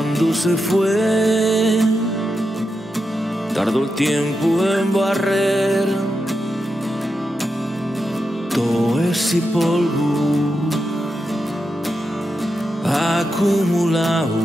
Cuando se fue, tardó el tiempo en barrer todo ese polvo acumulado.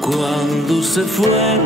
Cuando se fue,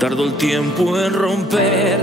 tardó el tiempo en romper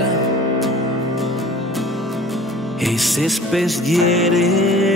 esos pezieres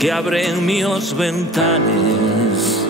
que abren mis ventanas.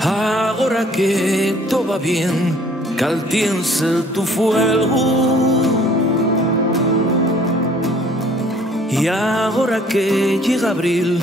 Ahora que todo va bien, caltiense tu fuego. Y ahora que llega abril,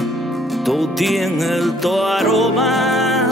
todo tiene el aroma.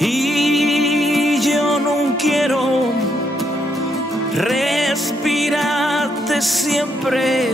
Y yo no quiero siempre.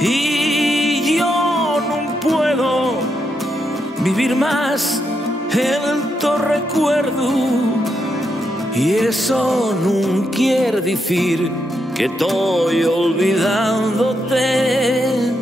Y yo no puedo vivir más el to recuerdo. Y eso no quiere decir que estoy olvidándote.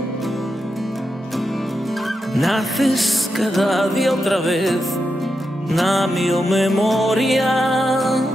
Naces cada día otra vez, na mi memoria.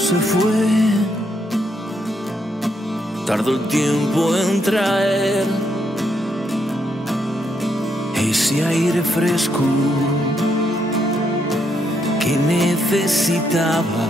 Se fue, tardó el tiempo en traer ese aire fresco que necesitaba.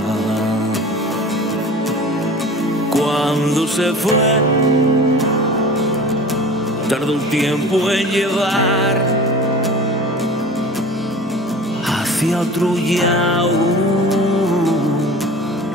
Cuando se fue, tardó el tiempo en llevar hacia otro lado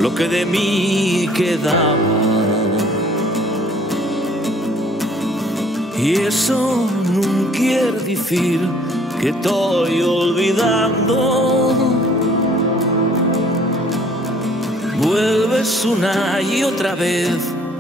lo que de mí quedaba. Y eso no quiere decir que estoy olvidando. Vuelves una y otra vez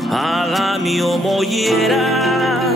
a la mi mollera.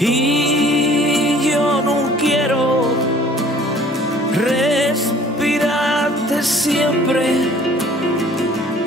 Y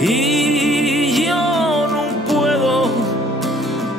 y yo no puedo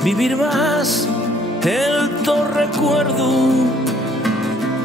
vivir más el tu recuerdo.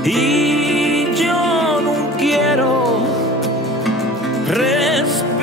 Y yo no quiero respirarte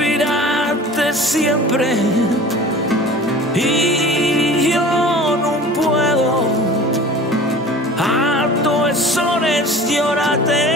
siempre. Y yo no puedo. A tus tu llorarte